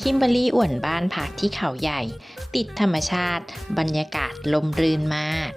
คิมเบอรี่อ่วนบ้านพักที่เขาใหญ่ ติดธรรมชาติ บรรยากาศลมรื่นมาก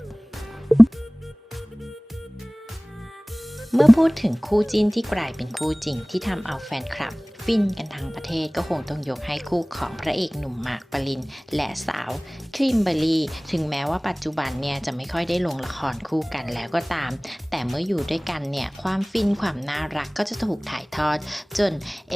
เมื่อพูดถึงคู่จิ้นที่กลายเป็นคู่จริงที่ทำเอาแฟนคลับ ฟินกันทั้งประเทศก็คงต้องยกให้คู่ของพระเอกหนุ่มหมากปรินและสาวคริมเบอรรี่ ถึงแม้ว่าปัจจุบันเนี่ยจะไม่ค่อยได้ลงละครคู่กันแล้วก็ตาม แต่เมื่ออยู่ด้วยกันเนี่ยความฟินความน่ารักก็จะถูกถ่ายทอด จน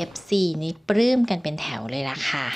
FC นี่ปลื้มกันเป็นแถวเลยล่ะค่ะ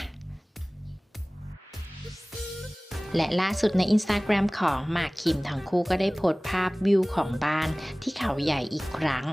และล่าสุดใน Instagram ของหมากคิมทั้งคู่ก็ได้โพสต์ภาพวิวของบ้านที่เขาใหญ่อีกครั้ง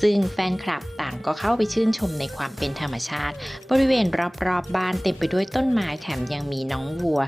ซึ่งแฟนคลับต่างก็เข้าไปชื่นชมในความเป็นธรรมชาติ บริเวณรอบๆบบ้านเต็มไปด้วยต้นไม้แถมยังมีน้องวัว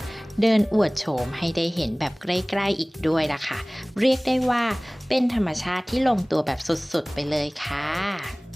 เดินอวดโฉมให้ได้เห็นแบบใกล้ๆอีกด้วยล่ะค่ะ เรียกได้ว่าเป็นธรรมชาติที่ลงตัวแบบสุดๆไปเลยค่ะ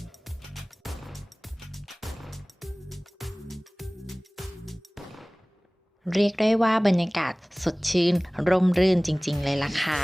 เรียกได้ว่าบรรยากาศสดชื่น ร่มรื่นจริง ๆ เลยล่ะค่ะ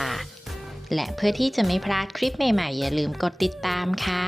และเพื่อที่จะไม่พลาดคลิปใหม่ ๆ อย่าลืมกดติดตามค่ะ